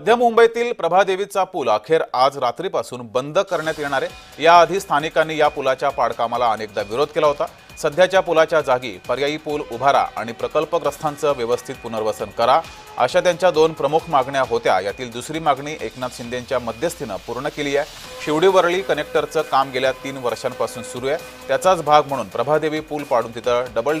मध्य मुंबईतील प्रभादेवीचा पूल अखेर आज रात्रीपासून बंद करण्यात येणार आहे. याआधी स्थानिकांनी या पुलाच्या पाडकामाला अनेकदा विरोध केला होता. सध्याच्या पुलाच्या जागी पर्यायी पूल उभारा आणि प्रकल्पग्रस्तांचं व्यवस्थित पुनर्वसन करा अशा त्यांच्या दोन प्रमुख मागण्या होत्या. यातील दुसरी मागणी एकनाथ शिंदेंच्या मध्यस्थीनं पूर्ण केली आहे. शिवडी वरळी कनेक्टरचं काम गेल्या तीन वर्षांपासून सुरू आहे. त्याचाच भाग म्हणून प्रभादेवी पूल पाडून तिथं डबल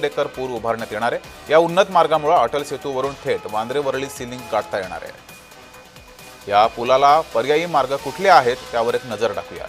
डेकर पूल उभारण्यात येणार आहे. या उन्नत मार्गामुळे अटल सेतूवरून थेट वांद्रे वरळी सिलिंग गाठता येणार आहे. या पुलाला पर्यायी मार्ग कुठले आहेत त्यावर एक नजर टाकूया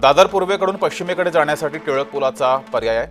दादर पूर्वेकडून पश्चिमेकडे जाण्यासाठी टिळक पुलाचा पर्याय आहे.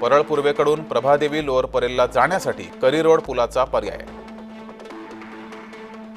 परळ पूर्वेकडून प्रभादेवी लोअर परेलला जाण्यासाठी करी रोड पुलाचा पर्याय आहे.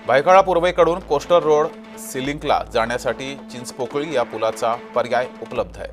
भायखळा पूर्वेकडून कोस्टर रोड सिलिंकला जाण्यासाठी चिंचपोकळी या पुलाचा पर्याय उपलब्ध आहे.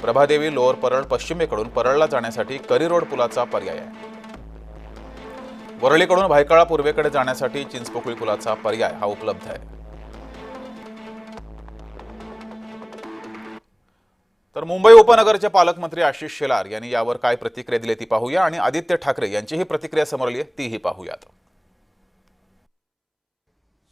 प्रभादेवी लोअर परळ पश्चिमेकडून परळला जाण्यासाठी करी रोड पुलाचा पर्याय आहे. वरळीकडून भायकाळा पूर्वेकडे जाण्यासाठी चिंचपोकळी पुलाचा पर्याय हा उपलब्ध आहे. तर मुंबई उपनगरचे पालकमंत्री आशिष शेलार यांनी यावर काय प्रतिक्रिया दिली ती पाहूया आणि आदित्य ठाकरे यांचीही प्रतिक्रिया समोर आली तीही पाहूयात.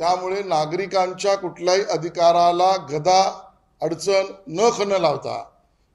त्यामुळे नागरिकांच्या कुठल्याही अधिकाराला गदा अडचण न न लावता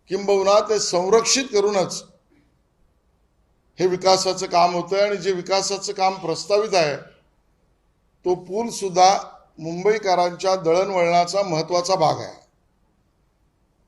किंबहुना ते संरक्षित करूनच हे विकासाचं काम होतं आणि जे विकासाचं काम प्रस्तावित आहे तो पूल सुद्धा मुंबईकरांच्या दळणवळणाचा महत्त्वाचा भाग आहे.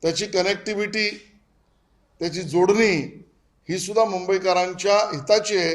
त्याची कनेक्टिव्हिटी त्याची जोडणी ही सुद्धा मुंबईकरांच्या हिताची आहे.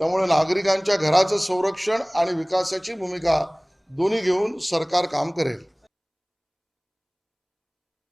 त्यामुळे नागरिकांच्या घराचं संरक्षण आणि विकासाची भूमिका दोन्ही घेऊन सरकार काम करेल.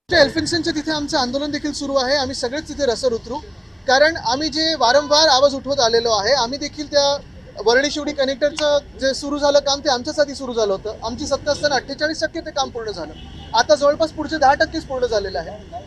एल्फिन्सनच्या तिथे आमचं आंदोलन देखील सुरू आहे. आम्ही सगळेच तिथे रसर उतरू कारण आम्ही जे वारंवार आवाज उठवत आलेलो आहे आम्ही देखील त्या वरळी शिवडी कनेक्टरचं जे सुरू झालं काम ते आमच्याच आधी सुरू झालं होतं. आमची सत्ता असताना अठ्ठेचाळीस टक्के ते काम पूर्ण झालं. आता जवळपास पुढचे दहा टक्केच पूर्ण झालेलं आहे.